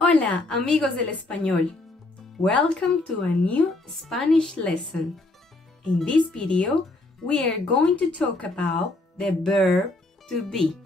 Hola amigos del español! Welcome to a new Spanish lesson. In this video, we are going to talk about the verb to be,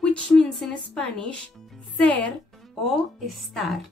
which means in Spanish ser o estar,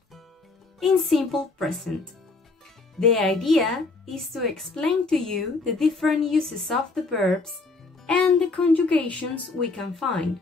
in simple present. The idea is to explain to you the different uses of the verbs and the conjugations we can find.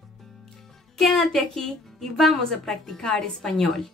Quédate aquí y vamos a practicar español.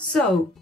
So,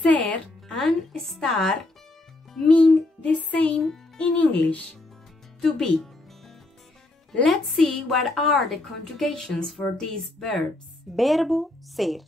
ser and estar mean the same in English, to be. Let's see what are the conjugations for these verbs. Verbo ser.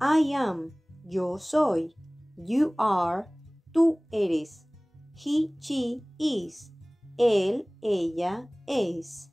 I am, yo soy. You are, tú eres. He, she is. Él, ella es.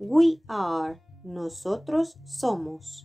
We are, nosotros somos.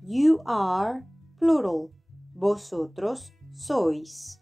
You are, plural. Vosotros sois.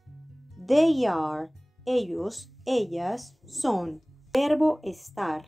They are, ellos, ellas son. Verbo estar.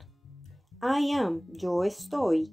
I am, yo estoy.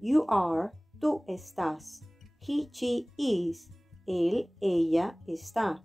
You are, tú estás. He, she is. Él, ella está.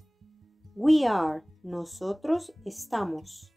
We are, nosotros estamos.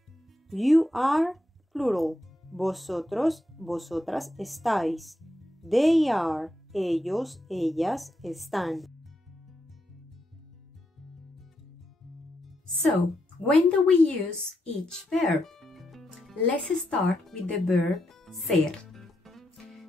You are, plural. Vosotros, vosotras estáis. They are, ellos, ellas están. So, when do we use each verb? Let's start with the verb ser.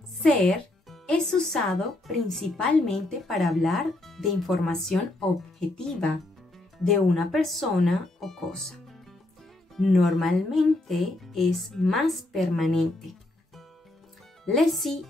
Ser es usado principalmente para hablar de información objetiva de una persona o cosa. Normalmente es más permanente. Let's see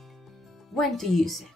when to use it.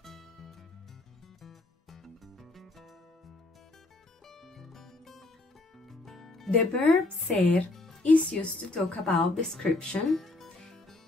The verb ser is used to talk about description.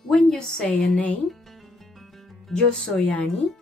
When you say a name, yo soy Anny,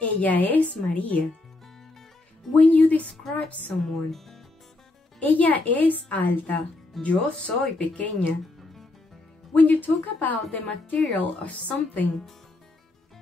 ella es María. When you describe someone, ella es alta, yo soy pequeña. When you talk about the material of something,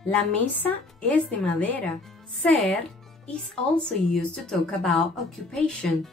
la mesa es de madera. Ser is also used to talk about occupation,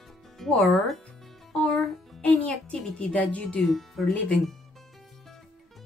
work, or any activity that you do for living.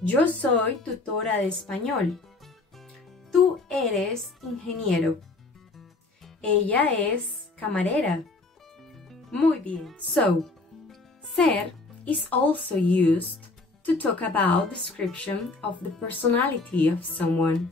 Yo soy tutora de español. Tú eres ingeniero. Ella es camarera. Muy bien. So, ser is also used to talk about description of the personality of someone.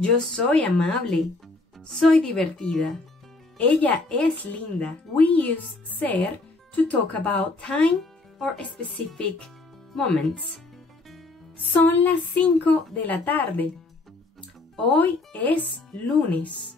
Yo soy amable. Soy divertida. Ella es linda. We use ser to talk about time or specific moments. Son las 5 de la tarde. Hoy es lunes.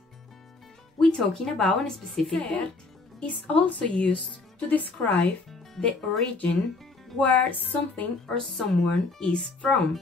We're talking about a specific date. is also used to describe the origin where something or someone is from.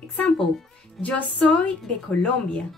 Example, yo soy de Colombia.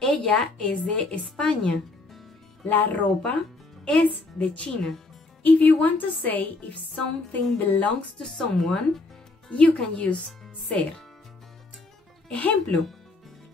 Ella es de España. La ropa es de China. If you want to say if something belongs to someone, you can use ser. Ejemplo,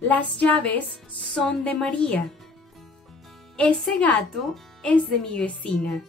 las llaves son de María. Ese gato es de mi vecina.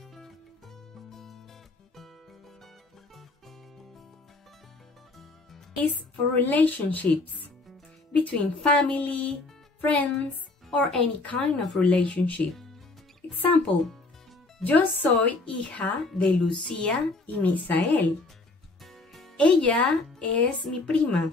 Is for relationships between family, friends, or any kind of relationship. Example, yo soy hija de Lucía y Misael. Ella es mi prima.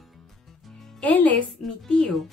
Él es mi tío.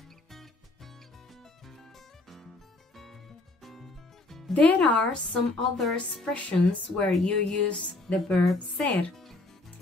There are some other expressions where you use the verb ser.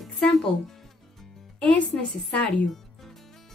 Example, es necesario,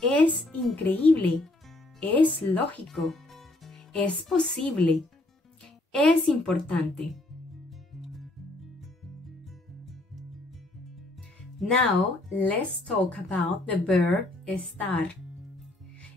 es increíble, es lógico, es posible, es importante. Now, let's talk about the verb estar.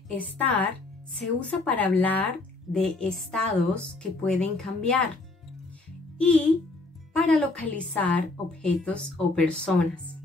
Estar se usa para hablar de estados que pueden cambiar y para localizar objetos o personas.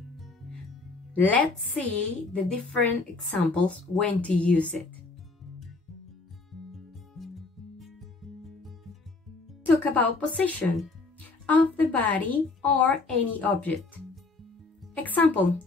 Let's see the different examples when to use it. Talk about position of the body or any object. Example,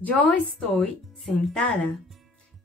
yo estoy sentada.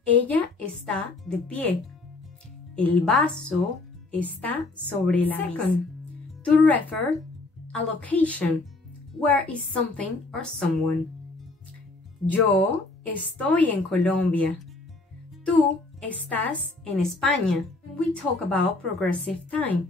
Ella está de pie. El vaso está sobre la Second, mesa. To refer a location. Where is something or someone? Yo estoy en Colombia. Tú estás en España. We talk about progressive time.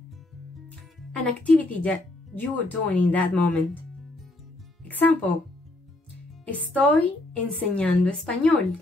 An activity that you are doing in that moment. Example. Estoy enseñando español.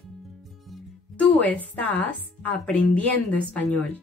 Tú estás aprendiendo español.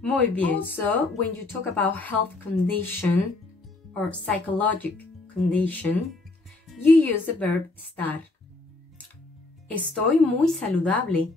Muy bien. Also, when you talk about health condition or psychological condition, you use the verb estar. Estoy muy saludable.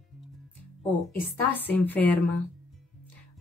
O estás enferma.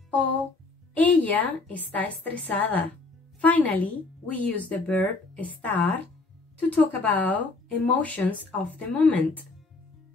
O ella está estresada. Finally, we use the verb estar to talk about emotions of the moment.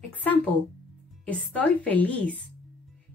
Example, estoy feliz.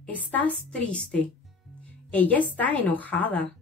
Estás triste. Ella está enojada.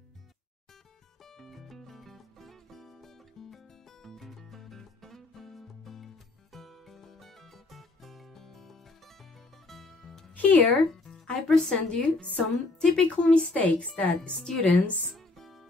Here, I present you some typical mistakes that students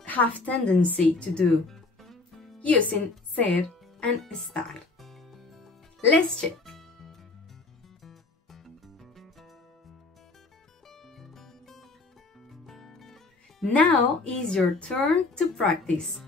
have tendency to do using ser and estar. Let's check. Now is your turn to practice.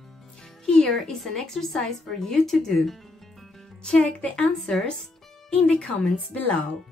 Here is an exercise for you to do. Check the answers in the comments below.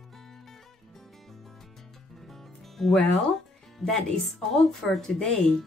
Well, that is all for today.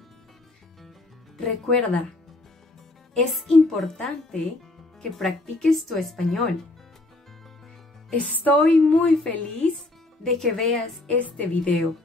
Recuerda, es importante que practiques tu español. Estoy muy feliz de que veas este video.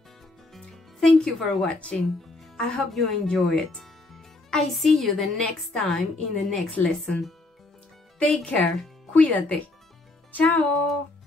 Thank you for watching. I hope you enjoy it. I see you the next time in the next lesson. Take care. Cuídate. Chao.